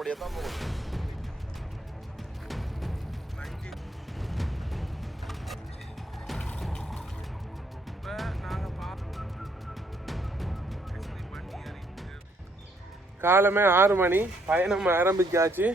அப்படியே தான் போகும். காலமே ஆறு மணி பயணம் ஆரம்பிச்சாச்சு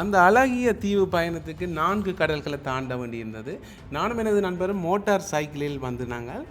அந்த அழகிய தீவு பயணத்துக்கு நான்கு கடல்களை தாண்ட வேண்டியிருந்தது. நானும் எனது நண்பரும் மோட்டார் சைக்கிளில் வந்து நாங்கள்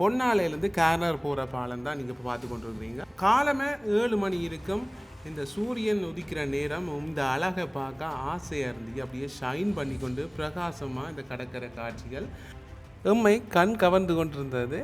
பொன்னாலையிலேருந்து கேரனர் போகிற பாலம் தான் நீங்கள் இப்போ பார்த்து கொண்டிருக்கிறீங்க. காலமே ஏழு மணி இருக்கும். இந்த சூரியன் உதிக்கிற நேரம் இந்த அழகை பார்க்க ஆசையாக இருந்துச்சு அப்படியே ஷைன் பண்ணி கொண்டு பிரகாசமாக இந்த கடற்கரை காட்சிகள் எம்மை கண் கவர்ந்து கொண்டிருந்தது.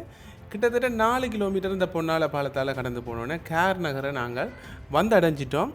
கிட்டத்தட்ட நாலு கிலோமீட்டர் இந்த பொன்னால பாலத்தால் கடந்து போனோன்னே கேர் நகரை நாங்கள் வந்து அடைஞ்சிட்டோம்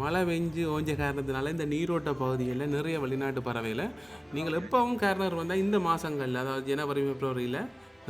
மழை பெஞ்சு ஓஞ்ச காரணத்தினால இந்த நீரோட்ட பகுதிகளில் நிறைய வெளிநாட்டு பறவைகளை நீங்கள் எப்பவும் கர்னர் வந்தால் இந்த மாதங்களில் அதாவது ஜனவரி பிப்ரவரியில்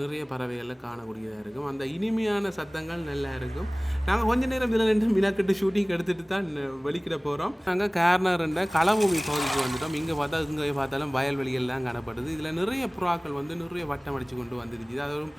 நிறைய பறவைகளை காணக்கூடியதாக இருக்கும். அந்த இனிமையான சத்தங்கள் நல்லா இருக்கும். நாங்கள் கொஞ்ச நேரம் இதில் நின்று மினாக்கட்டு ஷூட்டிங் எடுத்துகிட்டு தான் வெளிக்கிட போகிறோம் நாங்கள் கேர்னர்ன்ற களபூமி பகுதிக்கு வந்துட்டோம். இங்கே பார்த்தா இங்கே பார்த்தாலும் வயல்வெளிகள்லாம் காணப்படுது. இதில் நிறைய புறாக்கள் வந்து நிறைய வட்டம் அடித்து கொண்டு வந்துருச்சு அதுவும்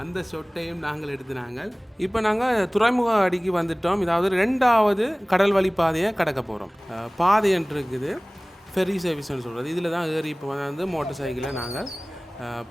அந்த சொட்டையும் நாங்கள் எடுத்து நாங்கள் இப்போ நாங்கள் துறைமுக அடிக்கு வந்துட்டோம். இதாவது ரெண்டாவது கடல் வழி பாதையை கடக்க போகிறோம் பாதை இருக்குது. ஃபெரி சர்வீஸ்னு சொல்கிறது இதில் தான் ஏறி இப்போ வந்து மோட்டார் சைக்கிளை நாங்கள்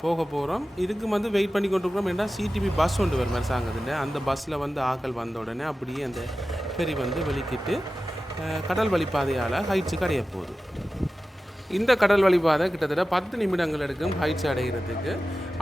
போக போகிறோம் இதுக்கு வந்து வெயிட் பண்ணி கொண்டிருக்கிறோம். ஏன்னா சிடிபி பஸ் ஒன்று வரும் அரசாங்கத்தில். அந்த பஸ்ஸில் வந்து ஆக்கள் வந்த உடனே அப்படியே அந்த ஃபெரி வந்து வெளிக்கிட்டு கடல் வழி பாதையால் ஹைட்ஸுக்கு அடைய போகுது. இந்த கடல் வழிபாதை கிட்டத்தட்ட பத்து நிமிடங்கள் எடுக்கும் ஹைட்ஸ் அடைகிறதுக்கு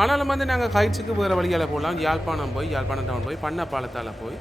ஆனாலும் வந்து நாங்கள் ஹைட்ஸுக்கு வேறு வழியால் போகலாம் யாழ்ப்பாணம் போய் யாழ்ப்பாணம் டவுன் போய் பண்ணப்பாலத்தால் போய்.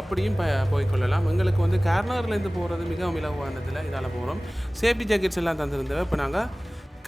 அப்படியும் ப போய்க்கொள்ளலாம் எங்களுக்கு வந்து கேர்னர்லேருந்து போகிறது மிகவும் இலகுவானதில் இதால் போகிறோம் சேஃப்டி ஜாக்கெட்ஸ் எல்லாம் தந்திருந்தவ இப்போ நாங்கள்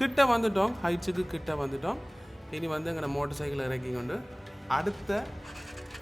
கிட்ட வந்துட்டோம். ஹைட்ஸுக்கு கிட்ட வந்துட்டோம். இனி வந்து எங்களை மோட்டர் சைக்கிள் இறக்கி கொண்டு அடுத்த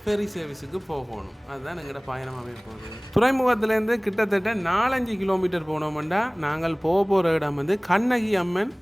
ஃபெரி சர்வீஸுக்கு போகணும். அதுதான் எங்களோட பயணம் அமைய போகுது. துறைமுகத்துலேருந்து கிட்டத்தட்ட நாலஞ்சு கிலோமீட்டர் போனோம்னா நாங்கள் போக போகிற இடம் வந்து கண்ணகி அம்மன்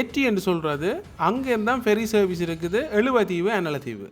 எட்டி என்று சொல்கிறது அங்கேருந்து தான் ஃபெரி சர்வீஸ் இருக்குது எழுவதீவு அனலத்தீவு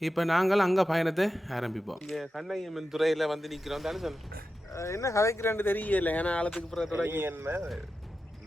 இப்போ நாங்கள் அங்கே பயணத்தை ஆரம்பிப்போம். இங்கே கண்ணகி அம்மன் துறையில் வந்து நிற்கிறோம் தானே சொல்லுங்கள் என்ன கதைக்கிறேன்னு தெரியல ஏன்னா ஆழத்துக்கு பிறகு தொடங்கி என்ன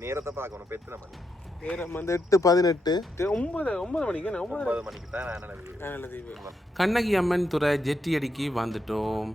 நேரத்தை பார்க்கணும். இப்ப எத்தனை மணி. நேரம் வந்து எட்டு பதினெட்டு. ஒன்பது ஒன்பது மணிக்கு ஒன்பது மணிக்கு தான் கண்ணகி அம்மன் துறை ஜெட்டி அடிக்கு வந்துட்டோம்.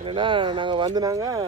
என்னடா நாங்கள் வந்து நாங்கள்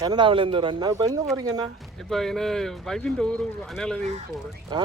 கனடாவிலேருந்து ஒரு அண்ணா. இப்போ எங்கே போகிறீங்கண்ணா இப்போ என்ன வைஃபின் ஊர் அனாலதீவு போகிறேன் ஆ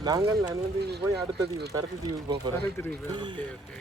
நாங்கள் அனலதீவு போய் அடுத்த தீவு கருத்து போக போகிறோம் தெரியுது ஓகே ஓகே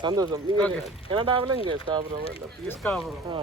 சந்தோஷம். நீங்கள் கனடாவில் இங்கே ஸ்காபுரம். இல்லை ஸ்காபுரம். ஆ.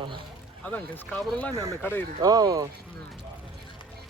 அதாங்க ஸ்காபுரம்லாம் அந்த கடை இருக்கு. ஓ.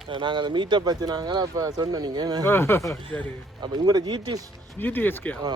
நாங்கள் அந்த மீட்டப் வச்சு நாங்கள் அப்போ சொன்னேன் நீங்கள் சரி. அப்போ உங்களோட ஜிடிஸ் ஜிடிஎஸ்கே ஆ?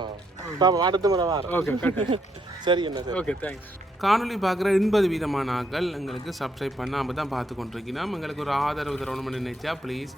பாப்பா அடுத்த முறை வாரம். ஓகே சரி என்ன சார்? ஓகே தேங்க்ஸ் காணொளி பார்க்குற எண்பது வீதமான ஆட்கள் எங்களுக்கு சப்ஸ்கிரைப் பண்ணாமல் தான் பார்த்து கொண்டிருக்கிறோம் எங்களுக்கு ஒரு ஆதரவு தரணும்னு நினைச்சா ப்ளீஸ்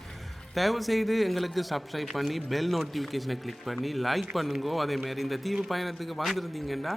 தயவு செய்து எங்களுக்கு சப்ஸ்கிரைப் பண்ணி பெல் நோட்டிஃபிகேஷனை கிளிக் பண்ணி லைக் பண்ணுங்கோ. அதேமாரி இந்த தீவு பயணத்துக்கு வந்திருந்தீங்கன்னா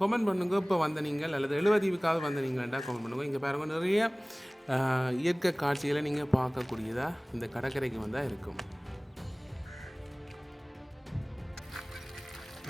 கமெண்ட் பண்ணுங்க. இப்போ வந்த நீங்கள் அல்லது எழுவதீவுக்காக வந்த நீங்கள்டா கமெண்ட் பண்ணுங்க. இங்கே பாருங்க நிறைய இயற்கை காட்சிகளை நீங்கள் பார்க்கக்கூடியதாக இந்த கடற்கரைக்கு வந்தால் இருக்கும்?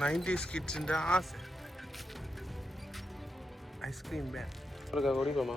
நைன்டிஸ் கிட்ஸுன்ற ஆசை. ஐஸ்கிரீம் பேன் இருக்கா குடிப்போமா?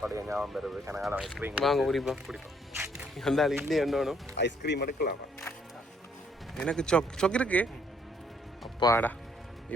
பழைய ஞாபகம் வருது. கனகாலம் ஐஸ்கிரீம் வாங்க குடிப்போம். குடிப்போம். அந்த ஆள் இல்லையே என்னோனும் ஐஸ்கிரீம் எடுக்கலாமா? எனக்கு சொக் சொக் இருக்கு. அப்பாடா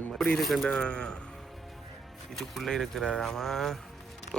இப்படி இருக்குண்ட. இதுக்குள்ளே இருக்கிறாராமா?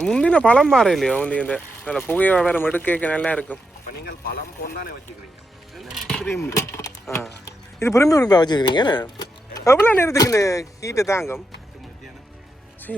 முந்தின பழம் மாற இல்லையோ வந்து இந்த நல்ல புகையை வேற எடுக்க நல்லா இருக்கும். நீங்கள் பழம் பொண்ணானே வச்சுக்கிறீங்க? ஆ. இது புரிம்பு புரிம்பா வச்சுக்கிறீங்க எவ்வளோ நேரத்துக்கு இந்த ஹீட்டை தாங்கும்? சீ.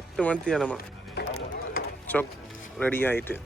எட்டு மணித்தியானமா சொக் ரெடி ஆயிட்டு.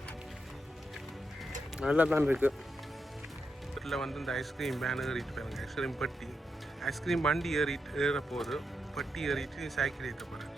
நல்லா தான் இருக்கு. இதில் வந்து இந்த ஐஸ்கிரீம் பேன் ஏறிட்டு பாருங்க. ஐஸ்கிரீம் பட்டி. ஐஸ்கிரீம் வண்டி ஏறிட்டு ஏற போகுது பட்டி ஏறிட்டு சைக்கிள் ஏற்ற போகிறேன்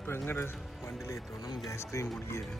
இப்போ எங்கட வண்டியில் ஏற்றணும் இங்கே ஐஸ்கிரீம் முடியுது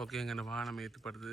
ஓகேங்க இந்த வாகனம் ஏற்றப்படுது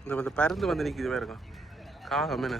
இந்த வந்து பறந்து வந்து நிற்கிது இருக்கும் காகம் என்ன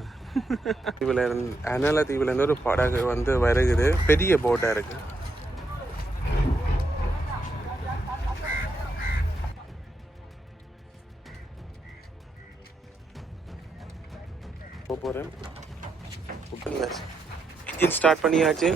தீவில் இருந்து அனல தீவில் இருந்து ஒரு படகு வந்து வருகுது பெரிய போட்டாக இருக்கு போக போகிறேன் இன்ஜின் ஸ்டார்ட் பண்ணியாச்சு.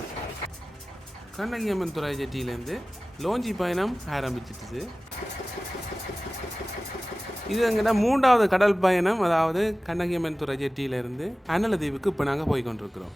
கண்ணகியம்மன் துறை ஜெட்டியிலேருந்து லோஞ்சி பயணம் ஆரம்பிச்சிட்டுது. இது எங்கன்னா மூன்றாவது கடல் பயணம். அதாவது கண்ணகியம்மன் துறை ஜெட்டியிலேருந்து அனலதீவுக்கு இப்போ நாங்கள் போய் கொண்டிருக்கிறோம்.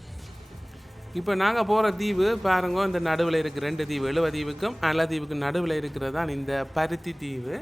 இப்போ நாங்கள் போகிற தீவு பாருங்க இந்த நடுவில் இருக்கிற ரெண்டு தீவு. எழுவ தீவுக்கும் அனலதீவுக்கும் நடுவில் இருக்கிறது தான் இந்த பருத்தி தீவு.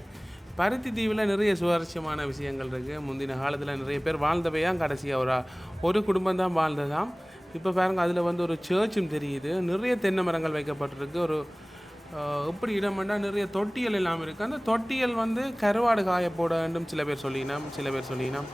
பருத்தி தீவில் நிறைய சுவாரஸ்யமான விஷயங்கள் இருக்குது முந்தின காலத்தில் நிறைய பேர் வாழ்ந்தவையாம் கடைசியாக ஒரு ஒரு குடும்பம் தான் வாழ்ந்ததாம். இப்போ பாருங்க அதில் வந்து ஒரு சர்ச்சும் தெரியுது. நிறைய தென்னை மரங்கள் வைக்கப்பட்டிருக்கு. ஒரு எப்படி இடம்னா நிறைய தொட்டியல் எல்லாம் இருக்குது அந்த தொட்டியல் வந்து கருவாடு காய போட வேண்டும் சில பேர் சொல்லினோம் சில பேர் சொல்லினோம்.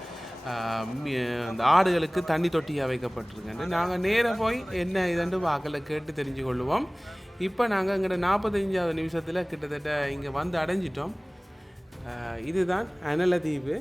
அந்த ஆடுகளுக்கு தண்ணி தொட்டியாக வைக்கப்பட்டிருக்கேன் நாங்கள் நேராக போய் என்ன இதுன்னு வாக்கில் கேட்டு தெரிஞ்சு கொள்ளுவோம். இப்போ நாங்கள் இங்கே நாற்பத்தஞ்சாவது நிமிஷத்தில் கிட்டத்தட்ட இங்கே வந்து அடைஞ்சிட்டோம். இதுதான் அனல தீவு.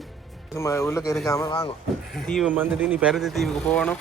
நம்ம உள்ளுக்கு இருக்காமல் வாங்கும் தீவு வந்துட்டு நீ பெருத்த தீவுக்கு போகணும்.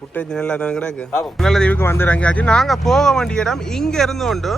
புட்டேஜ் நல்லா தான் கிடக்கு நல்ல தீவுக்கு வந்து இறங்கியாச்சு நாங்கள் போக வேண்டிய இடம் இங்கே இருந்து கொண்டு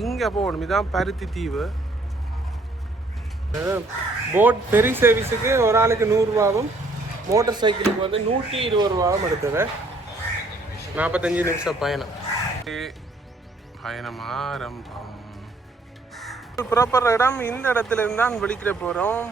இங்கே போகணும். இதான் பருத்தி தீவு. போட் பெரிய சர்வீஸுக்கு ஒரு ஆளுக்கு நூறுரூவாவும் மோட்டார் சைக்கிளுக்கு வந்து நூற்றி இருபது ரூபாவும் எடுத்தது நாற்பத்தஞ்சு நிமிஷம் பயணம். பயணம் ஆரம்பம். ப்ராப்பர் இடம் இந்த இடத்துல இருந்து தான் வெளிக்கிற போகிறோம்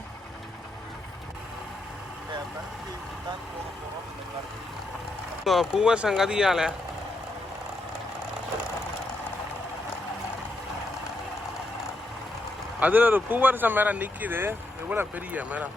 பூவர் சங்கதியால. அதுல ஒரு பூவரசம் மரம் நிக்குது. எவ்வளவு பெரிய மேடம்?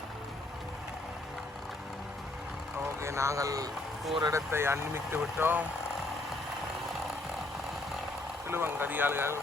ஓகே நாங்கள் போர் இடத்தை அண்மித்து விட்டோம். சிலுவங்கதியாளுகள்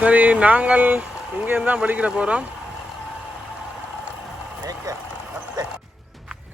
சரி நாங்கள் இங்கேருந்து தான் படிக்கிற போகிறோம்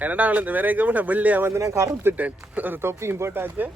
கனடாவில் இந்த விரைக்கும் வெள்ளையாக வந்து நான் கறந்துட்டேன் ஒரு தொப்பியும் போட்டாச்சு.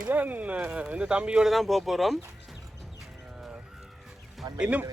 இதான் இந்த தம்பியோடு தான் போக போகிறோம் இன்னும்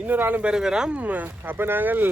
இன்னொரு ஆளும் பேர் அப்போ நாங்கள்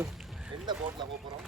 எந்த போட்டில் போக போகிறோம்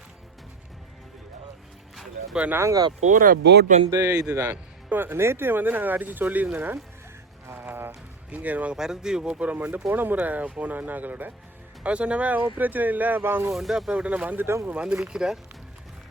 இப்போ நாங்கள் போகிற போட் வந்து இதுதான். நேற்று வந்து நாங்கள் அடித்து சொல்லியிருந்தேன் நான். இங்கே நாங்கள் பருத்தி போகிறோம் வந்து போன முறை போன அண்ணாக்களோட. அவர் சொன்னவன் ஓ பிரச்சனை இல்லை வாங்குவோண்டு அப்போ உடனே வந்துட்டோம். வந்து நிற்கிற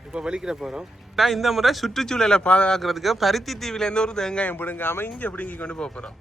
இப்போ வலிக்கிற போகிறோம் நான் இந்த முறை சுற்றுச்சூழலை பாதுகாக்கிறதுக்கு பருத்தி தீவிலேருந்து ஒரு தேங்காயம் பிடுங்காமல் இங்கே பிடுங்கி கொண்டு போக போகிறோம்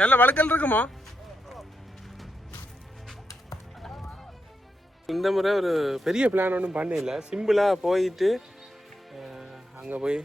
நல்ல வழக்கல் இருக்குமா? இந்த முறை ஒரு பெரிய பிளான் ஒன்றும் பண்ணல. சிம்பிளாக போயிட்டு அங்கே போய்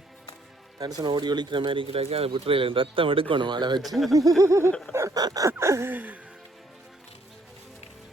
தரிசனம் ஓடி ஒழிக்கிற மாதிரி இருக்கிறாங்க அதை விட்டுற ரத்தம் எடுக்கணும் அதை வச்சு.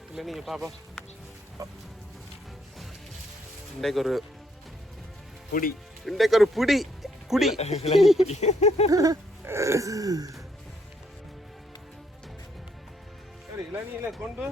இல்லை நீங்கள் பாப்போம். இன்றைக்கு ஒரு புடி. இன்றைக்கு ஒரு புடி. குடி. சரி இளநீல கொண்டு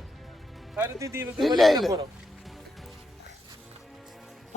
பருத்தி தீவுக்கு போறோம்.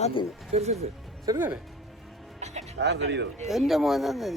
அது சரி சரி சரி. சரிதானே? யார் தெரியுது എൻ്റെ മോൻ തന്നെ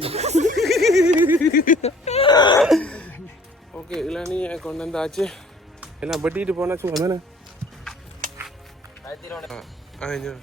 ஓகே இளநியை கொண்டு வந்தாச்சு எல்லாம் வெட்டிட்டு போனாச்சு வந்தானே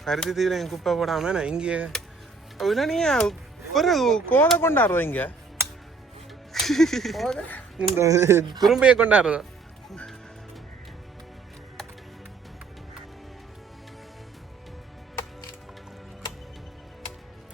பருத்தி தீவிர என் குப்பை போடாம நான் இங்கே இளநிய பிறகு கோதை கொண்டாடுறோம் இங்க இந்த குறும்பையை கொண்டாடுறோம்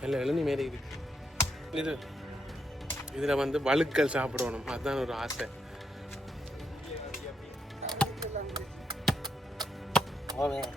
இல்லை இளநீ மாரி இருக்கு இது இதில் வந்து வழுக்கல் சாப்பிடணும். அதுதான் ஒரு ஆசை.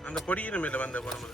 அந்த பொடியின மேல வந்த குழம்பு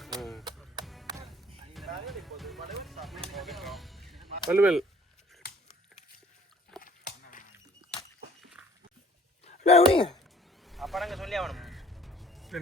வலுவல்.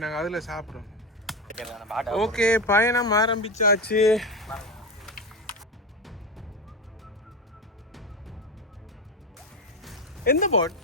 நாங்கள் அதில் சாப்பிடுறோம் ஓகே பயணம் ஆரம்பிச்சாச்சு. எந்த போட்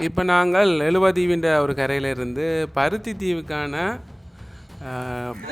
இப்போ நாங்கள் எழுவதீவின்ற ஒரு கரையிலிருந்து பருத்தி தீவுக்கான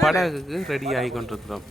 படகுக்கு ரெடி ஆகி கொண்டிருக்கிறோம்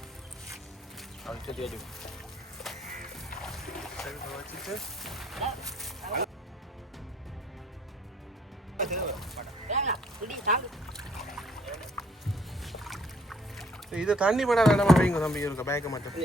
இது தண்ணி படாத இடமா வைங்க தம்பி இருக்க பேக்கை மட்டும்.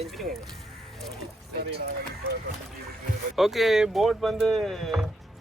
ஓகே போட் வந்து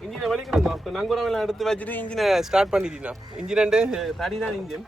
இன்ஜினை வலிக்கணுங்க. இப்போ நங்குரம் எல்லாம் எடுத்து வச்சுட்டு இன்ஜினை ஸ்டார்ட் பண்ணிட்டீங்கன்னா இன்ஜின் ரெண்டு தடி தான் இன்ஜின்.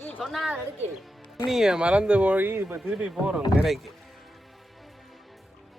நீ சொன்னா எடுக்கு தண்ணியை மறந்து போய் இப்போ திருப்பி போகிறோம் கரைக்கு.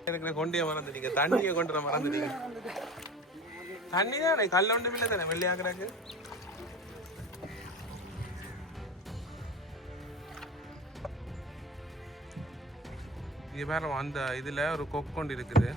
எனக்கு கொண்டே மறந்துட்டீங்க. தண்ணியை கொண்டு வர மறந்துட்டீங்க. தண்ணி தானே கல்ல ஒன்று இல்லை தானே வெள்ளையாக்குறாக்கு? இங்கே பாருங்க அந்த இதில் ஒரு கொக்கொண்டு இருக்குது.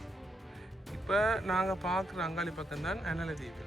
இப்போ நாங்கள் பார்க்குற அங்காளி பக்கம் தான் அனல தீவு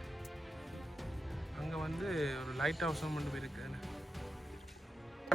அங்கே வந்து ஒரு லைட் ஹவுஸ் ஒன்று இருக்கு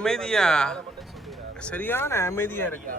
அமைதியா? சரியான அமைதியா இருக்கு.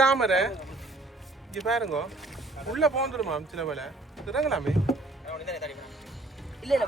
தாமரை இங்க பாருங்க. உள்ள போந்துருமா சில வேலை இறங்கலாமே. இல்ல இல்ல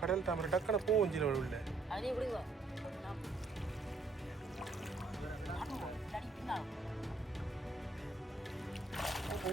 கடல் தாமரை டக்குன பூ சில வேலை உள்ள.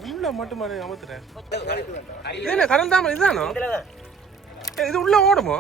உள்ள மட்டும் அமர்த்துறேன் இது என்ன கடல் தாமரை இதுதானோ? இது உள்ள ஓடுமோ?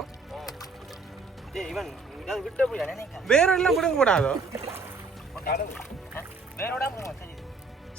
வேற எல்லாம் விடுங்க கூடாதோ?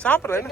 சாப்பிட்றேன்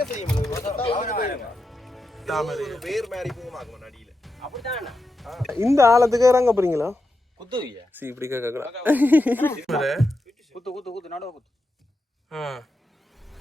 தாமரை வேர் மாதிரி போமாக்கும் அடியில. அப்படித்தான்? இந்த ஆழத்துக்கு இறங்க போறீங்களா? குத்துவியா சி இப்படி கேட்கலாம் குத்து குத்து குத்து. நடுவ குத்து ஆ.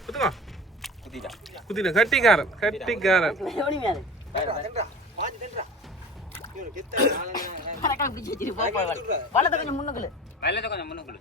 குத்துங்க குத்திட்டா. குத்தின கட்டிக்காரன் கட்டிக்காரன். வளத்தை கொஞ்சம் முன்னுக்குள்ள. வெள்ளத்தை கொஞ்சம் முன்னுக்குள்ள.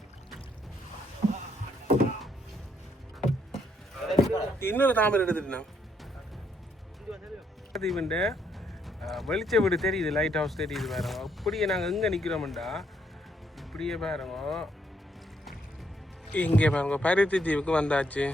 இன்னொரு தாமரை எடுத்துட்டேன் வெளிச்ச வீடு தெரியுது லைட் ஹவுஸ் தெரியுது பாருங்க அப்படியே நாங்கள் எங்கே நிற்கிறோம்டா இப்படியே பாருங்க. இங்கே பாருங்க பருத்தி தீவுக்கு வந்தாச்சு.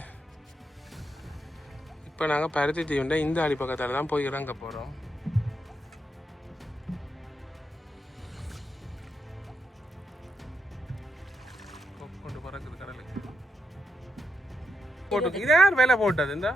இப்போ நாங்கள் பருத்தி தீவுண்ட இந்த ஆடி பக்கத்தில் தான் போய் இறங்க போகிறோம் கொண்டு பறக்குது கடலுக்கு. போட்டு இது யார் வேலை போட்டது இந்த?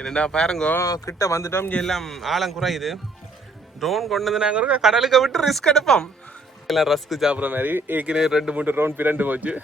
என்னடா பாருங்கோ கிட்ட வந்துட்டோம் எல்லாம் ஆழம் குறையுது. ட்ரோன் கொண்டு வந்து நாங்கள் இருக்க கடலுக்கு விட்டு ரிஸ்க் எடுப்போம். எல்லாம் ரஸ்க் சாப்பிட்ற மாதிரி ஏற்கனவே ரெண்டு மூணு ட்ரோன் பிறண்டு போச்சு.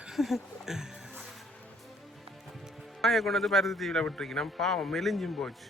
பாயை கொண்டு வந்து பருத்தி தீவில் விட்டுருக்கணும் பாவம் மெலிஞ்சும் போச்சு.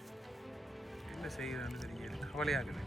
என்ன செய்யறான்னு தெரியல கவலையாகுது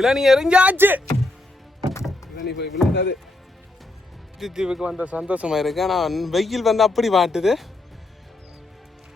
இளநீ எரிஞ்சாச்சு. இளநீ போய் விழுந்தது. தீவுக்கு வந்த சந்தோஷமா இருக்கு. ஆனால் வெயில் வந்து அப்படி வாட்டுது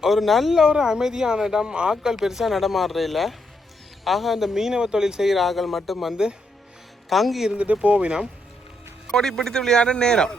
ஒரு நல்ல ஒரு அமைதியான இடம். ஆட்கள் பெருசாக நடமாடுற இல்லை ஆக அந்த மீனவ தொழில் செய்கிற ஆட்கள் மட்டும் வந்து தங்கி இருந்துட்டு போவினோம். கொடி பிடித்து விளையாட நேரம்.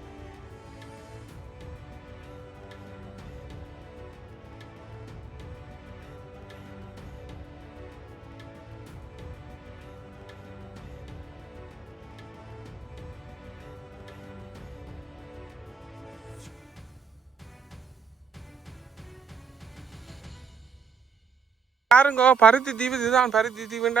யாருங்கோ பருத்தி தீவு இதுதான் பருத்தி தீவுன்ற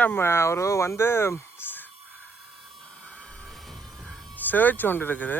ஒரு வந்து சேர்ச் ஒன்று இருக்குது.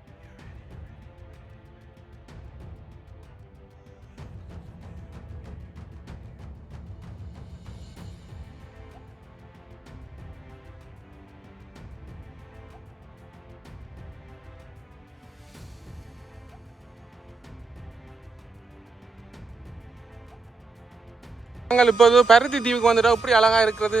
நாங்கள் இப்போது பருத்தி தீவுக்கு வந்துட்டோம் இப்படி அழகாக இருக்கிறது?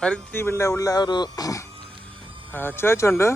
பருத்தி தீவில் உள்ள ஒரு சர்ச் உண்டு.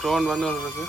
ட்ரோன் வந்து ஒன்று இருக்கு.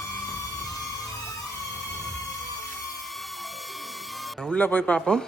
உள்ளே போய் பார்ப்போம்.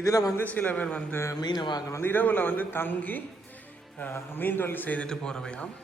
இதில் வந்து சில பேர் வந்து மீனவார்கள் வந்து இரவில் வந்து தங்கி மீன் தொழில் செய்துட்டு போகிறவையாம்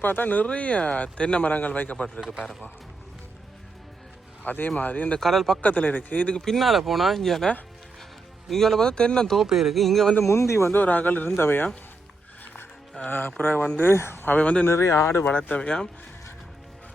பார்த்தா நிறைய தென்னை மரங்கள் வைக்கப்பட்டிருக்கு பாருங்க. அதே மாதிரி இந்த கடல் பக்கத்தில் இருக்குது இதுக்கு பின்னால் போனால் இங்கேல இங்கால பார்த்தா தென்னை தோப்பு இருக்குது இங்கே வந்து முந்தி வந்து ஒரு அகல் இருந்தவையாம் அப்புறம் வந்து அவை வந்து நிறைய ஆடு வளர்த்தவையாம்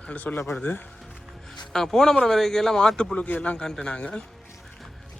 என்று சொல்லப்படுது. நாங்கள் போன முறை வரைக்கும் எல்லாம் ஆட்டுப்புழுக்கு எல்லாம் கண்டு நாங்கள்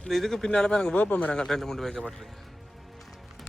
இந்த இதுக்கு பின்னால் போய் எனக்கு வேப்ப மரங்கள் ரெண்டு மூணு வைக்கப்பட்டிருக்கு.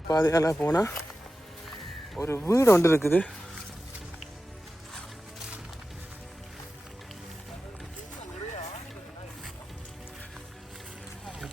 பாதையால் போனால் ஒரு வீடு ஒன்று இருக்குது.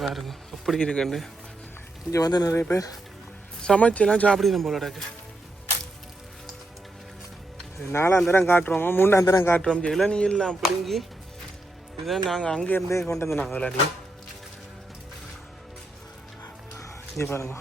பாருங்க. எப்படி இருக்குன்னு. இங்கே வந்து நிறைய பேர் சமைச்செல்லாம் சாப்பிடணும் போல இருக்கு. நாலாந்தரம் காட்டுறோமா மூணாந்தரம் காட்டுறோம் இளநீ எல்லாம் பிடுங்கி இதுதான் நாங்கள் அங்கேருந்தே கொண்டு வந்தோம் நாங்கள் இளநீ இங்கே பாருங்க.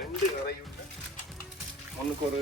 ரெண்டு அறையுள்ள ஒரு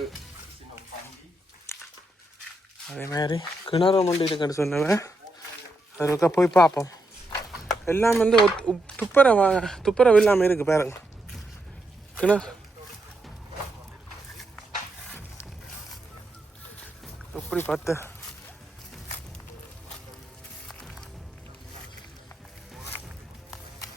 அதே மாதிரி கிணறு மண்டி இருக்குன்னு சொன்னவன். அதுக்கா போய் பார்ப்போம் எல்லாம் வந்து துப்புரவா துப்புரவு இல்லாமல் இருக்கு பாருங்க. கிணறு எப்படி பார்த்த?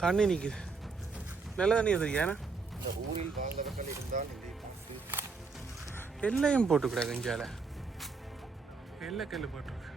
தண்ணி நிற்குது நல்ல தண்ணி இந்த ஊரில் வாழ்ந்தவர்கள் இருந்தால் எல்லையும் போட்டுக்கூடாது இஞ்சால எல்லை கல் போட்டிருக்கு.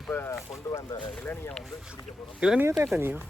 இப்போ கொண்டு வந்த இளநியை வந்து குடிக்க போகிறோம் இளநியே தான் தனியும்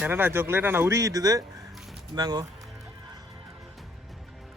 கனடா சாக்லேட் ஆனால் உருகிட்டுது. இந்தாங்கோ.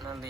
இந்தாங்க.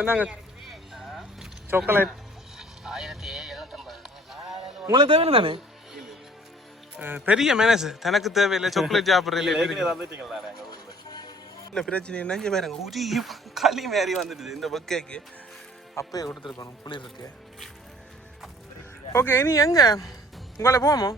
இந்தாங்க. சாக்லேட் உங்களுக்கு தேவை தானே? பெரிய மேனஸ் தனக்கு தேவையில்லை சாக்லேட் ஊரில். இல்லை பிரச்சனை என்ன இங்கே பாருங்க உரி களி மாரி வந்துடுது இந்த பக்கேக்கு அப்பயே கொடுத்துருக்கணும் புளி இருக்கு ஓகே இனி எங்க? உங்களை போவோமோ?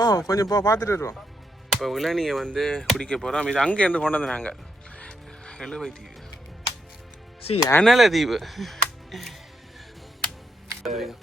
ஓ கொஞ்சம் போ பார்த்துட்டு வருவோம். இப்போ இளநியை வந்து குடிக்க போகிறோம் இது அங்கேருந்து கொண்டு வந்தாங்க. எழுவை தீவு. சி அனல தீவு.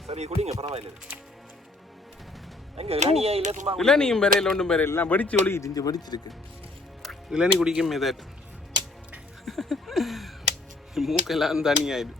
சரி குடிங்க பரவாயில்ல. இளநியும் பெறையில் ஒன்றும் பெறையில் எல்லாம் வெடிச்சு ஒழுகிட்டு இஞ்சி வெடிச்சிருக்கு. இளநி குடிக்கும் மெதட் மூக்கெல்லாம் தனி ஆயிடு.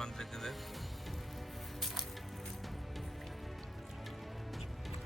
வந்திருக்குது.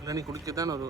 இளநி குடிக்கத்தான் ஒரு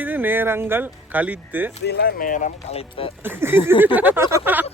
இது நேரங்கள் கழித்து சில நேரம் கலைத்த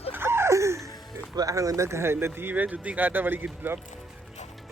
பாருங்க இந்த இந்த தீவை சுத்தி காட்ட வலிக்கிட்டோம்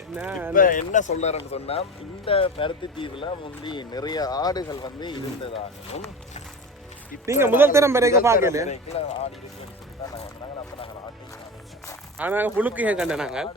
என்ன இப்ப என்ன சொல்றாருன்னு சொன்னா இந்த பருத்தி தீவுல முந்தி நிறைய ஆடுகள் வந்து இருந்ததாகவும் நீங்க முதல் தரம் பிறகு பார்க்கல? தான். ஆனா புழுக்கையை கண்ட நாங்கள்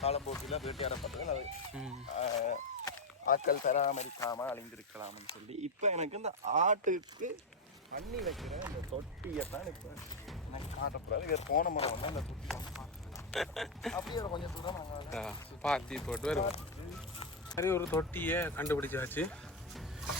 காலப்போக்கில் வேட்டையாடப்பட்டது. ஆட்கள் பராமரிக்காம அழிந்திருக்கலாம்னு சொல்லி இப்ப எனக்கு இந்த ஆட்டுக்கு பண்ணி வைக்கிற இந்த தொட்டியை தான் இப்ப எனக்கு காட்டப்படுறாரு இவர் போன முறை வந்து அந்த தொட்டி. அப்படியே கொஞ்சம் தூரம் நாங்கள் பாத்தி போட்டு வருவோம். சரி ஒரு தொட்டியை கண்டுபிடிச்சாச்சு.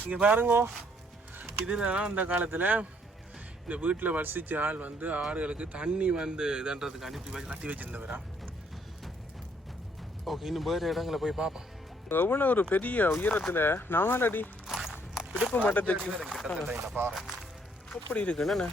இங்கே பாருங்க இதில் அந்த காலத்தில் இந்த வீட்டில் வசிச்ச ஆள் வந்து ஆடுகளுக்கு தண்ணி வந்து இதுன்றதுக்கு அனுப்பி வச்சு கட்டி வச்சிருந்தவரா. ஓகே இன்னும் வேறு இடங்களை போய் பார்ப்போம். எவ்வளோ ஒரு பெரிய உயரத்தில் நாலடி இடுப்பு மட்டத்துக்கு எப்படி இருக்குன்னு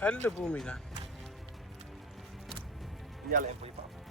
கல் பூமி தான் இந்தியாவிலே போய் பார்ப்போம்?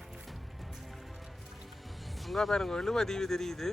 அங்கே பாருங்க எழுவ தீவு தெரியுது.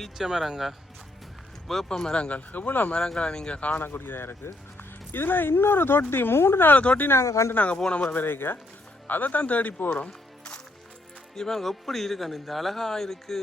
ஈச்ச மரங்கள் வேப்ப மரங்கள் எவ்வளோ மரங்களை நீங்கள் காணக்கூடியதாக இருக்குது இதில் இன்னொரு தொட்டி மூணு நாலு தொட்டி நாங்கள் கண்டு நாங்கள் போன முறை வரைக்கும் அதை தான் தேடி போகிறோம் இவங்க எப்படி இருக்கான்னு இந்த அழகா இருக்கு.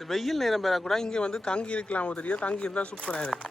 இந்த வெயில் நேரம் பெற கூட இங்கே வந்து தங்கி இருக்கலாம் தெரியும் தங்கி இருந்தால் சூப்பராக இருக்கு.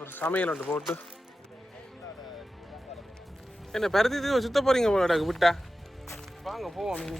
ஒரு சமையல் ஒன்று போட்டு. என்ன பருத்தி தீவு சுத்த போறீங்க போல விட்டா வாங்க போவோம் நீ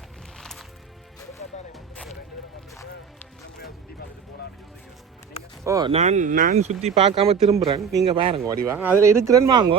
ஓ நான் நான் சுற்றி பார்க்காம திரும்புகிறேன் நீங்கள் பாருங்க வடிவா. அதில் இருக்கிறேன்னு வாங்க.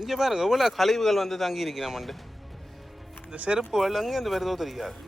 இங்கே பாருங்க எவ்வளோ கழிவுகள் வந்து தங்கி இருக்கிறாமண்டு இந்த செருப்பு வெள்ளங்க இந்த வருதோ தெரியாது.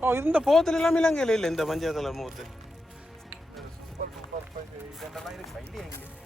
ஓ இருந்த போத்தில் எல்லாமே இலங்கையில் இல்லை இந்த மஞ்சள் கலர் மூத்து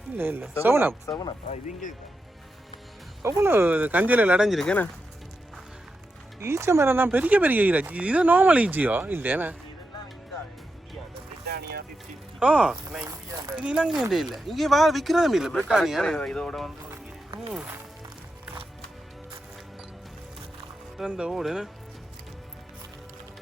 இல்லை இல்லை. செவனப் செவனப் எவ்வளோ கஞ்சலில் அடைஞ்சிருக்கேண்ணே ஈச்ச மரம் தான் பெரிய பெரிய ஈராச்சி இது நார்மல் ஈச்சியோ இல்லையாண்ணே இந்த இந்த ஓ இது இலங்கை இல்லை. இங்கே வா விற்கிறதும் இல்லை பிரிட்டானியா இதோட வந்து ம். இந்த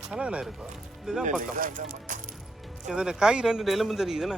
ஓடு என்ன அழகா இருக்கோ இதுதான் பக்கம் இதான் இதான் பக்கம். இதோட கை ரெண்டு எலும்பு தெரியுதுண்ணே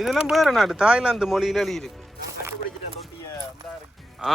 இதெல்லாம் வேற நாடு தாய்லாந்து மொழியில எழுதி இருக்கு கண்டுபிடிச்சிட்ட தொட்டிய அந்த இருக்கு ஆ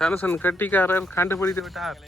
தனுசன் கட்டிக்காரர் கண்டுபிடித்து விட்டார்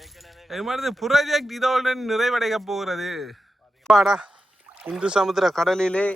இது மாதிரி ப்ராஜெக்ட் இதோட நிறைவடைய போகிறது பாடா இந்து சமுத்திர கடலிலே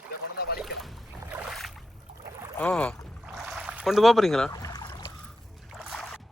ஓ கொண்டு போக போறீங்களா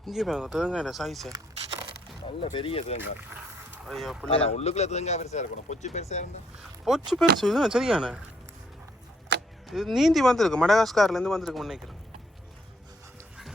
இங்கே பாருங்க தேங்காய் சைஸு நல்ல பெரிய தேங்காய். ஐயோ பிள்ளை உள்ளுக்குள்ள தேங்காய் பெருசா இருக்கணும். பொச்சு பெருசா இருந்தா? பொச்சு பெருசு? இதுதான் சரியான? இது நீந்தி வந்திருக்கு. மடகாஸ்கார்லேருந்து வந்திருக்கு நினைக்கிறேன்.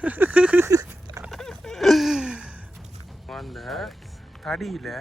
அந்த தடியில்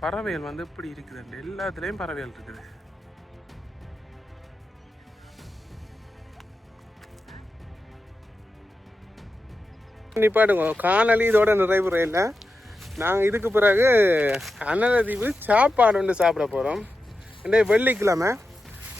பறவைகள் வந்து இப்படி இருக்குது எல்லாத்துலேயும் பறவைகள் இருக்குது. நிப்பாடுங்க காணொலி இதோட நிறைவுறையில் நாங்கள் இதுக்கு பிறகு அன்னதீவு சாப்பாடு ஒன்று சாப்பிட போகிறோம் இன்றைய வெள்ளிக்கிழமை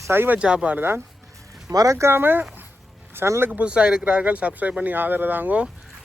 சைவ சாப்பாடு தான். மறக்காமல் சேனலுக்கு புதுசாக இருக்கிறார்கள் சப்ஸ்கிரைப் பண்ணி ஆதரவு தாங்கோ.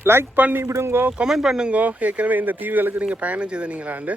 லைக் பண்ணி விடுங்கோ கமெண்ட் பண்ணுங்கோ. ஏற்கனவே இந்த தீவுகளுக்கு நீங்கள் பயணம் செய்தீங்களாண்டு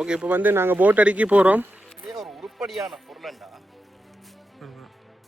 ஓகே இப்போ வந்து நாங்கள் போட் அடிக்க போகிறோம் இதே ஒரு உருப்படியான பொருளண்டா?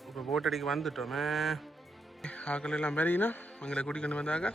இப்போ போட் அடிக்க வந்துட்டோமே. ஆக்கள் எல்லாம் பெரியனா எங்களை கூட்டிக்கொண்டு வந்தாங்க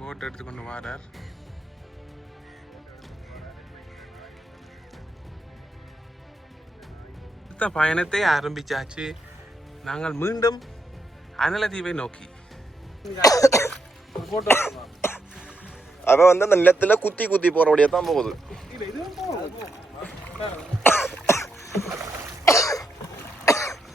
போட் எடுத்துக்கொண்டு வாரார். அடுத்த பயணத்தை ஆரம்பிச்சாச்சு. நாங்கள் மீண்டும் அனலதீவை நோக்கி. அவன் வந்து அந்த நிலத்துல குத்தி குத்தி போறபடியே தான் போகுது.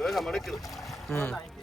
வேகம் எடுக்குது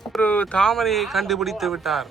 ஒரு தாமரையை கண்டுபிடித்து விட்டார்.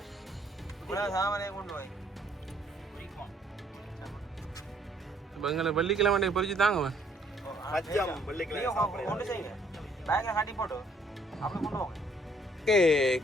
எங்களை வெள்ளிக்கிழமை பொறிச்சு தாங்க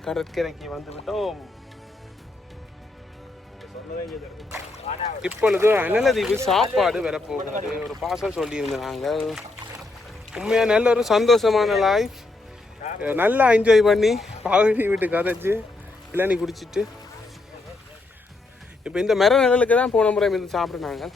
கடற்கரைக்கு வந்து விட்டோம். இப்பொழுது அனலதீவு சாப்பாடு வரப்போகிறது. ஒரு பாசம் சொல்லியிருந்தாங்க. உண்மையாக நல்ல ஒரு சந்தோஷமான லைஃப் நல்லா என்ஜாய் பண்ணி பாவடி வீட்டு கதைச்சு இளநீ குடிச்சிட்டு. இப்போ இந்த மர நிழலுக்கு தான் போன முறை இது நாங்கள்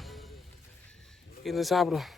இது சாப்பிடுவோம்.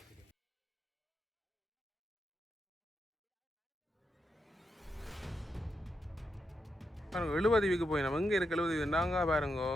பாருங்க எழுபதீவுக்கு போய் நம்ம எங்கே இருக்கு எழுபதீவு? நாங்க பாருங்கோ.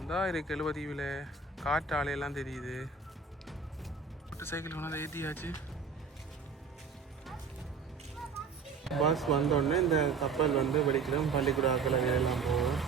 இந்தா இருக்கு எழுபதீவில். காற்றாலையெல்லாம் தெரியுது. மோட்டர் சைக்கிள் கொண்டாந்து ஏற்றியாச்சு பஸ் வந்தோடனே இந்த கப்பல் வந்து வெடிக்கிறோம் பள்ளிக்கூட ஆக்கள் எல்லாம் போகும்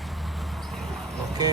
ஓகே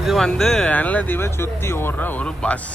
இது வந்து அனலதீவை சுற்றி ஓடுற ஒரு பஸ்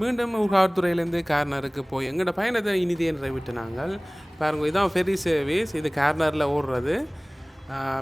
மீண்டும் உகாவத்துறையிலேருந்து கார்னருக்கு போய் எங்களோட பயணத்தை இனிதே நிறைவிட்டு நாங்கள் பாருங்கள் இதான் ஃபெரி சர்வீஸ் இது கார்னரில் ஓடுறது.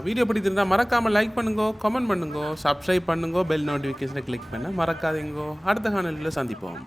வீடியோ பிடித்திருந்தால் மறக்காமல் லைக் பண்ணுங்கோ கமெண்ட் பண்ணுங்கோ சப்ஸ்கிரைப் பண்ணுங்கோ பெல் நோட்டிஃபிகேஷனை கிளிக் பண்ண மறக்காதீங்கோ. அடுத்த காணொலியில் சந்திப்போம்.